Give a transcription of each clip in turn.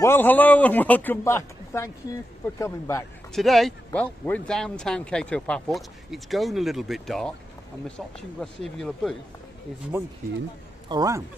Well, hello and welcome back. Thank you for coming back. Today, well, we're in downtown Kato Paphos. It's going a little bit dark, and Miss Ochin Gracivia Booth is monkeying around.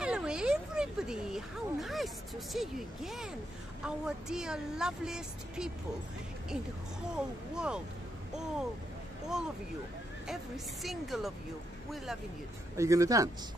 Hello, everybody. How nice to see you again. Our dear, loveliest people in the whole world. All, all of you. Every single of you. We're loving you. Are you going to dance?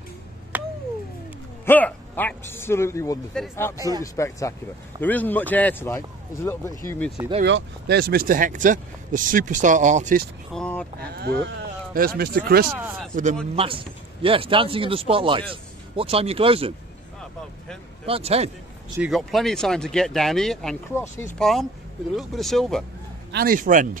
Ooh. Huh! Absolutely wonderful. There is no Absolutely air. spectacular. There isn't much air tonight. There's a little bit of humidity. There we are. There's Mr. Hector, the superstar artist, hard at work. Oh, There's Mr. Chris with a mass. Yes, dancing in the spotlights. What time are you closing? Ah, about 10. About 10. So you've got plenty of time to get down here and cross his palm with a little bit of silver. And his friend.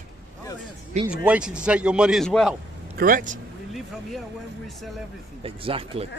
He's waiting to take your money as well. Correct? We leave from here when we sell everything. Exactly.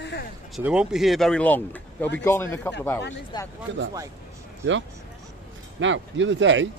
So they won't be here very long. They'll be gone in a couple of hours. One is that, one at is that. white. Yeah. Now, the other day,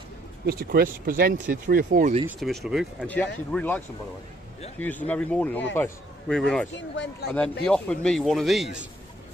Mr. Chris presented three or four of these to Miss LaBouffe, and she actually really likes them, by the way. She uses them every morning on the Yes. face. Really, really nice. like And then he offered me one of these,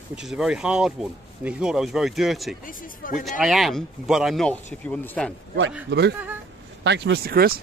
which is a very hard one, and he thought I was very dirty, This is for which I am, but I'm not, if you understand. Right, LaBouffe. Thanks, Mr. Chris.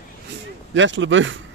Yes, LaBouffe.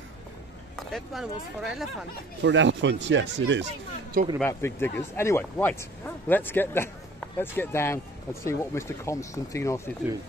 That one was for an elephant. For an elephant, yes, it is. Talking about big diggers. Anyway, right, let's get down. Let's get down and see what Mr. Konstantinos is doing.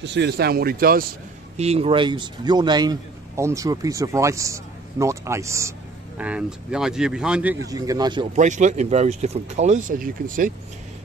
Just so you understand what he does, he engraves your name onto a piece of rice, not ice. And the idea behind it is you can get a nice little bracelet in various different colours, as you can see.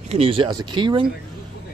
You can use it as a key ring,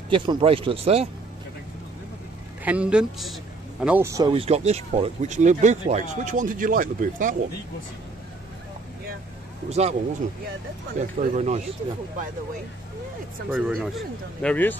different bracelets there, pendants, and also he's got this product, which LeBouf likes. Which one did you like, LeBouf? That one? Yeah, It was that one, wasn't it? yeah, that one Yeah, very, very nice, beautiful, by the way. Yeah, it's something Very, very nice. different on. There he is,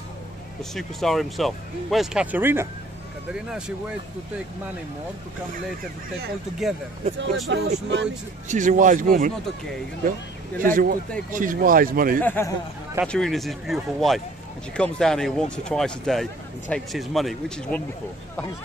the superstar himself. Where's Katerina? Katerina, she waits to take money more to come later to take all together. all about slow, slow, it's, She's a wise slow is woman. not okay, you know. They She's, like a, wi- to take all she's wise, money. Katerina's his beautiful wife, and she comes down here once or twice a day and takes his money, which is wonderful. Thanks.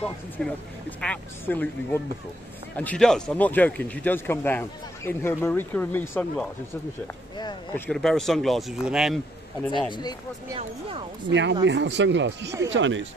It's absolutely wonderful. And she does, I'm not joking, she does come down in her Marika and me sunglasses, doesn't she? Yeah, yeah. She's got a pair of sunglasses with an M and an Actually, M. it was meow meow. Meow, sunglasses. meow, sunglasses. You Yeah, speak yeah. Chinese.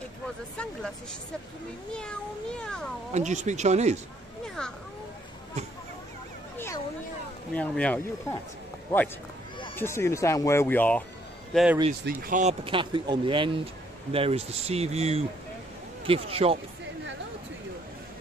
It was a sunglasses. She said to me, meow meow. And you speak Chinese? meow. meow meow. Meow meow. You're a cat. Right. Just so you understand where we are, there is the harbour cafe on the end, and there is the Seaview gift shop.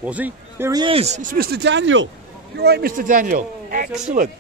Was he? Here he is. It's Mr. Daniel. You're right, Mr. Daniel. Excellent.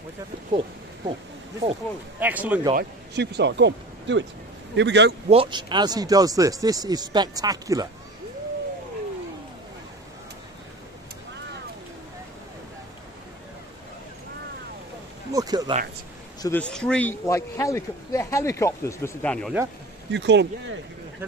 Paul. Paul. Paul. Excellent guy. Superstar. Go on. Do it. Here we go. Watch as he does this. This is spectacular. Look at that. So there's three like helico- they're helicopters, Mr. Daniel, yeah? You call them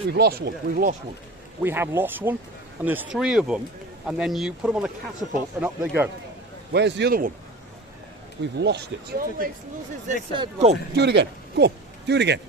We've lost one. We've lost one. We have lost one, and there's three of them, and then you put them on a catapult, and up they go. Where's the other one? We've lost it. He always loses the third Go one. do it again. Go on, do it again.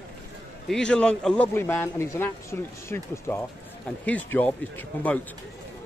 He's a, lo- a lovely man, and he's an absolute superstar. And his job is to promote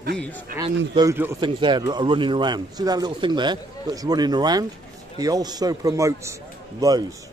these and those little things there that are running around. See that little thing there that's running around? He also promotes those.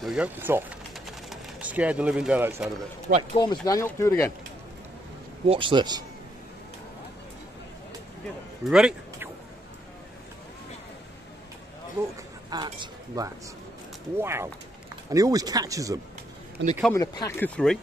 There we go. It's off. Scared the living daylights out of it. Right, go on, Mr. Daniel. Do it again. Watch this. We ready? Look at that. Wow. And he always catches them. And they come in a pack of three,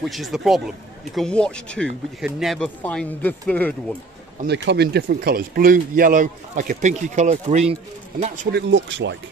which is the problem. You can watch two, but you can never find the third one. And they come in different colours blue, yellow, like a pinky colour, green. And that's what it looks like.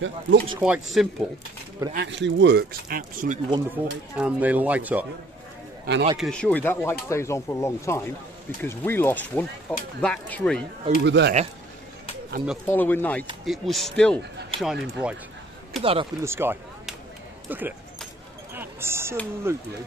Yeah? Looks quite simple, but it actually works absolutely wonderful and they light up. And I can assure you that light stays on for a long time because we lost one up that tree over there and the following night it was still shining bright. Look at that up in the sky. Look at it. Absolutely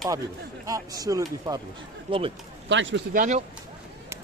fabulous. Absolutely fabulous. Lovely. Thanks, Mr. Daniel.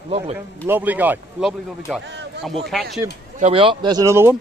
Lovely. Lovely guy. Lovely, lovely guy. And we'll catch him. There we are. There's another one.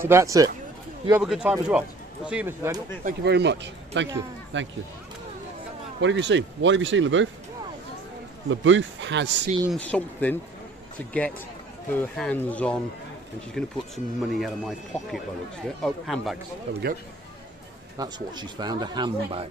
So that's it. You have a good time as well. We'll see you, Mr. Daniel. Thank you very much. Thank you. Thank you. What have you seen? What have you seen, LeBouf? LeBouf has seen something to get her hands on and she's going to put some money out of my pocket by the looks of it. Oh, handbags. There we go. That's what she's found, a handbag.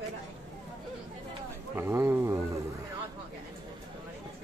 Ah.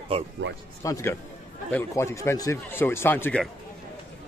Oh, right. It's time to go. They look quite expensive, so it's time to go.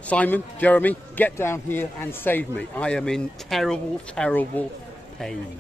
Simon, Jeremy, get down here and save me. I am in terrible, terrible pain.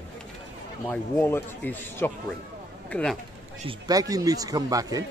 My wallet is suffering. Look at her now. She's begging me to come back in.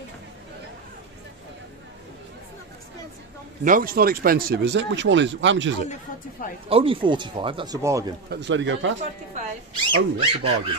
No, it's not expensive, is it? Which one is? How much is it? Only 45. Only 45. That's a bargain. Let this lady go past. 45. Only that's a bargain.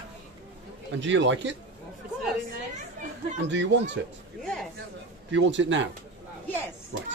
And do you like it? It's very nice. And do you want it? Yes. Do you want it now? Yes. Right.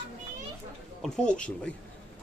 Unfortunately,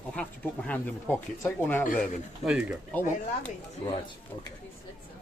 I'll have to put my hand in my pocket. Take one out of there then. There you go. Hold on. I on. love it. Right. Okay.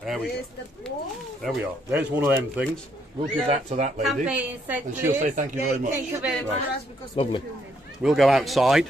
There we go. The ball. There we are. There's one of them things. We'll give that to that lady. Campaign inside, And she'll say thank you very much. Thank you very much. for us because Lovely. we're filming. We'll go outside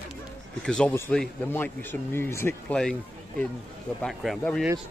because obviously there might be some music playing in the background. There he is.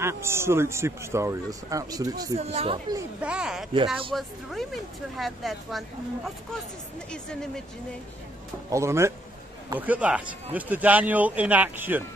Absolute superstar he is. Absolute It was a superstar. lovely bag, Yes. and I was dreaming to have that one. Of course, it's, it's an imagination. Hold on a minute. Look at that. Mr. Daniel in action.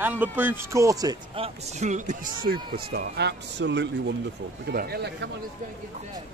And the LaBouf's caught it. Absolutely superstar. Absolutely wonderful. Look at that. Ella, come on, let's go and get that.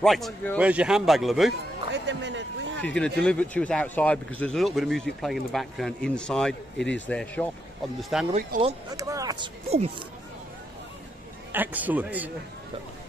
Right, Come on, girl. where's your handbag, LaBouf? Wait a minute. We have She's going to deliver it to us outside because there's a little bit of music playing in the background inside. It is their shop, understandably. Hold on, look at that. Oomph. Excellent.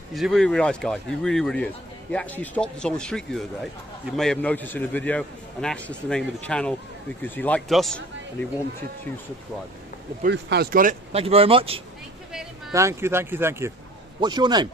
He's a really, really nice guy. He really, really is. He actually stopped us on the street the other day. You may have noticed in a video and asked us the name of the channel because he liked us and he wanted to subscribe. The booth has got it. Thank you very much. Thank you very much. Thank you, thank you, thank you. What's your name?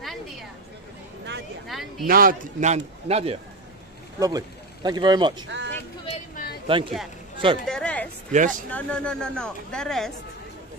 Nadia. Nadia. Nadia. Nad- Nadia. Lovely. Thank you very much. Thank you very much. Thank you. Yeah. So, and the rest. Yes? uh, no, no, no, no, no. The rest.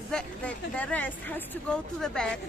The, the, the rest has to go to the bag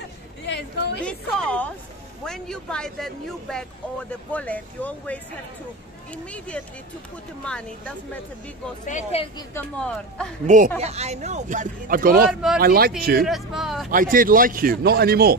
Yes, go in. because when you buy the new bag or the wallet, you always have to immediately to put the money. It Doesn't matter big or small. Better give them more. more. Yeah, I know, but it, I've gone more, off. more, I liked you. more. I did like you, not anymore.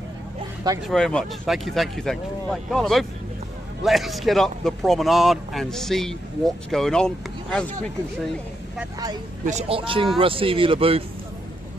Thanks very much. Thank you, thank you, thank you. Right, go on, both. Let's get up the promenade and see what's going on. As we can see. Miss I Oching love Grasivi Laboof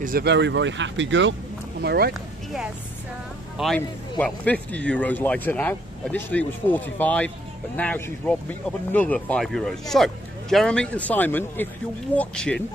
is a very, very happy girl. Am I right? Yes. Uh, I'm, well, 50 euros lighter now. Initially it was 45, but now she's robbed me of another 5 euros. So, Jeremy and Simon, if you're watching,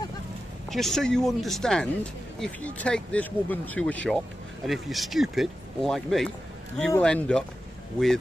just so you understand, if you take this woman to a shop, and if you're stupid, like me, you will end up with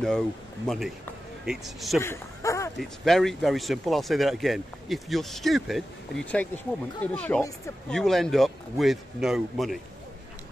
no money. It's simple. It's very, very simple. I'll say that again. If you're stupid and you take this woman in a on, shop, you will end up with no money.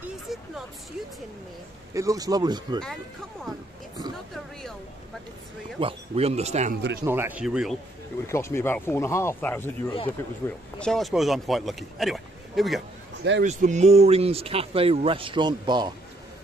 is it not suiting me? It looks lovely, doesn't it? And come on, it's not a real, but it's real. Well, we understand that it's not actually real. It would cost me about four and a half thousand euros Yeah. if it was real. So I suppose I'm quite lucky. Anyway, here we go. There is the Moorings Cafe Restaurant Bar.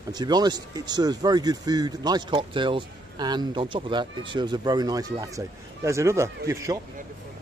And to be honest, it serves very good food, nice cocktails, and on top of that, it serves a very nice latte. There's another gift shop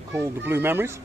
called the Blue Memories.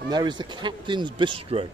And there is the Captain's Bistro,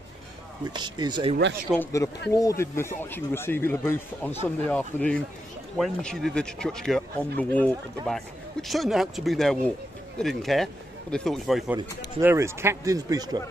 which is a restaurant that applauded Miss Oching Rasivi LaBouffe on Sunday afternoon when she did the chuchka on the wall at the back, which turned out to be their wall. They didn't care, but they thought it was very funny. So there is, Captain's Bistro,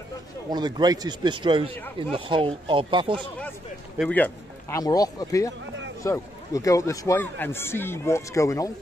one of the greatest bistros in the whole of Paphos. Here we go, and we're off up here. So we'll go up this way and see what's going on.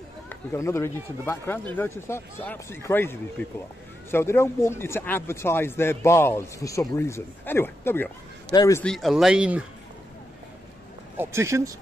We've got another idiot in the background. Did you notice that? It's absolutely crazy these people are. So they don't want you to advertise their bars for some reason. Anyway, there we go. There is the Elaine Opticians.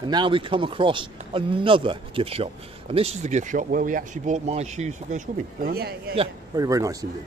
And now we come across another gift shop. And this is the gift shop where we actually bought my shoes to go swimming. Yeah, yeah, yeah. yeah. Very, very nice indeed.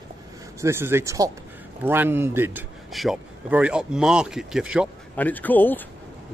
So this is a top branded shop, a very upmarket gift shop, and it's called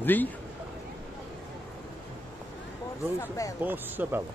the Borsabella. Borsabella.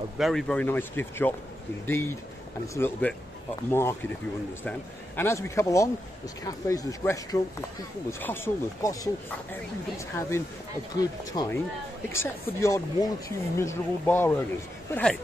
A very, very nice gift shop indeed, and it's a little bit upmarket if you understand. And as we come along, there's cafes, there's restaurants, there's people, there's hustle, there's bustle. Everybody's having a good time, except for the odd one or two miserable bar owners. But hey,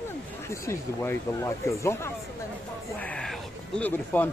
this is the way the life goes on. Hustle and bustle. Wow, a little bit of fun,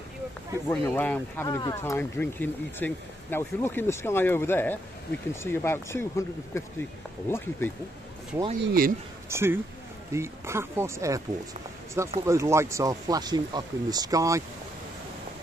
people running around, having a good time, drinking, eating. Now, if you look in the sky over there, we can see about 250 lucky people flying in to the Paphos airport. So that's what those lights are flashing up in the sky.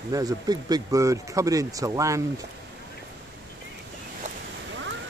And there's a big, big bird coming in to land.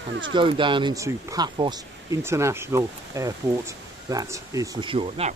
And it's going down into Paphos International Airport, that is for sure. Now,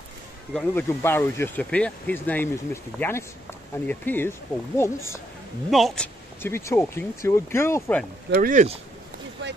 we've got another Gumbaru just up here. His name is Mr. Yanis, and he appears, for once, not to be talking to a girlfriend. There he is,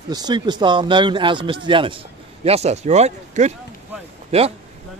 the superstar known as Mr. Yanis. Yes, sir. You all right? Good? Quiet. Yeah?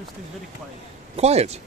Is very quiet. Quiet.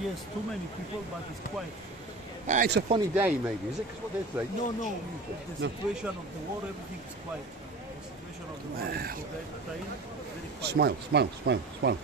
Yes, too many people, but it's quiet. Ah, it's a funny day, maybe, is it? Because what day today? No, no, the situation of the war, everything is quiet. The situation of the war very quiet. Smile, smile, smile, smile.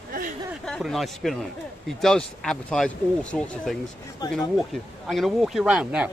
Put a nice spin on it. He does advertise all sorts of things. We're going to walk you. I'm going to walk you around now.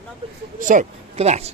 So, look at that.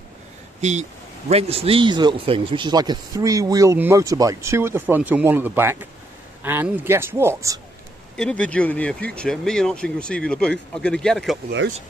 He rents these little things, which is like a three-wheeled motorbike, two at the front and one at the back. And guess what? In a video in the near future, me and Arching Receiving LaBouffe are going to get a couple of those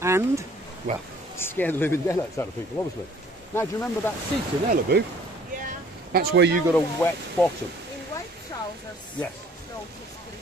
and, well, scare the living daylights out of people, obviously. Now, do you remember that seat in there, LaBouffe? Yeah. That's No, where you no, got a oh, no. wet bottom. In white trousers. Yes. No,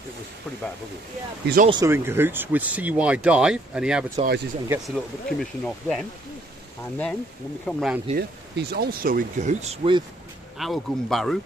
It was pretty bad, wasn't it? Yeah. He's also in cahoots with CY Dive, and he advertises and gets a little bit of commission off them. And then, when we come round here, he's also in cahoots with our Gumbaru,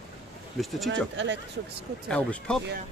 Mr. Tito. Electric scooter. Elvis Pub. Yeah.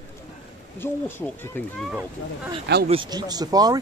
There's all sorts of things involved in. Elvis Jeep Safari.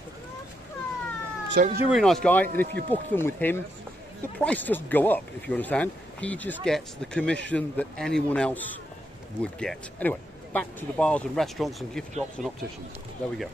So he's a really nice guy, and if you book them with him, the price doesn't go up, if you understand. He just gets the commission that anyone else would get. Anyway, back to the bars and restaurants and gift shops and opticians. There we go.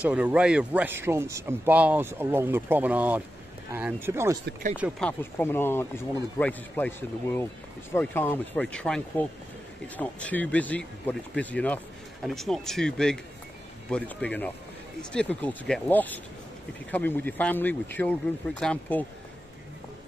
So an array of restaurants and bars along the promenade. And to be honest, the Kato Paphos Promenade is one of the greatest places in the world. It's very calm, it's very tranquil. It's not too busy, but it's busy enough. And it's not too big, but it's big enough. It's difficult to get lost. If you're coming with your family, with children, for example,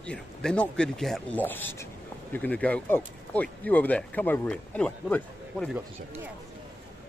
you know, they're not going to get lost. You're going to go, oh, oi, you over there, come over here. Anyway, Louise, what have you got to say? Yes.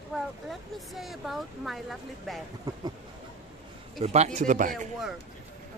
Well, let me say about my lovely bag. If back to the bag.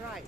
Right.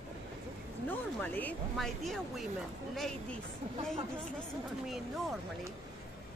Normally, my dear women, ladies, ladies, listen to me. Normally,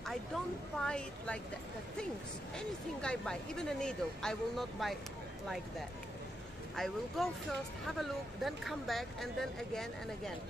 I don't buy it like that. The things, anything I buy, even a needle, I will not buy like that. I will go first, have a look, then come back, and then again and again.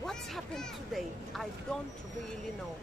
What's happened today? I don't really know.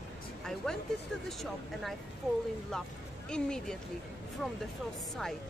I went into the shop and I fall in love immediately from the first sight.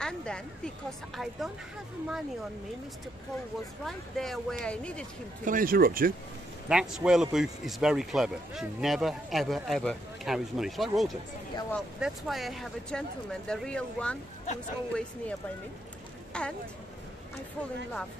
And then, because I don't have money on me, Mr. Paul was right there where I needed him to Can I interrupt you? That's where LaBouffe is very clever. She never, ever, ever carries money. She's like royalty. Yeah, well, that's why I have a gentleman, the real one, who's always nearby me. And I fall in love.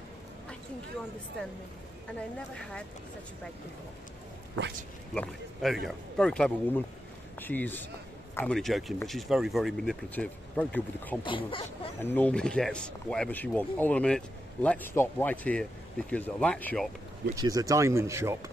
I think you understand me. And I never had such a bag before. Right, lovely. There you go. Very clever woman. She's, I'm only joking, but she's very, very manipulative, very good with the compliments, and normally gets whatever she wants. Hold on a minute. Let's stop right here because that shop, which is a diamond shop,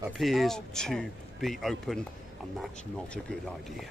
appears oh, to be open, and that's not a good idea.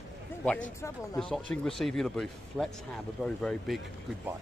Right, you're in trouble Miss now. Otching, receive you LaBouffe. Let's have a very, very big goodbye.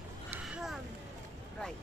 Um, right.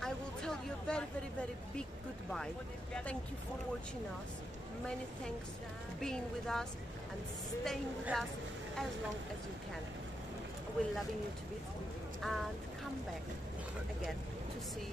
I will tell you a very, very, very big goodbye. Thank you for watching us. Many thanks for being with us and staying with us as long as you can. We're loving you to bits and come back again to see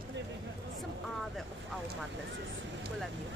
some other of our madnesses. We love you.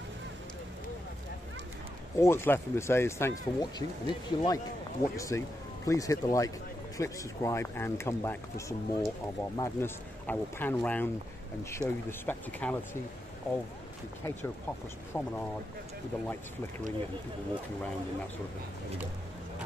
All that's left for me to say is thanks for watching, and if you like what you see, please hit the like, click subscribe, and come back for some more of our madness. I will pan around and show you the spectacality of the Kato Paphos Promenade with the lights flickering and people walking around and that sort of thing. There we go.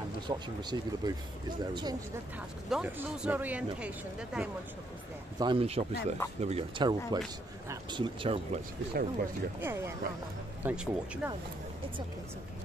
And the Sochin Receiver the booth is there as well. Change the task. Don't Yes. lose No, no, orientation. The diamond shop is there. The diamond shop is there. There we go. Terrible place. Absolute terrible place. It's a terrible place to go. Yeah, yeah, Right. no, no. Thanks for watching. No, no, no. It's okay, it's okay.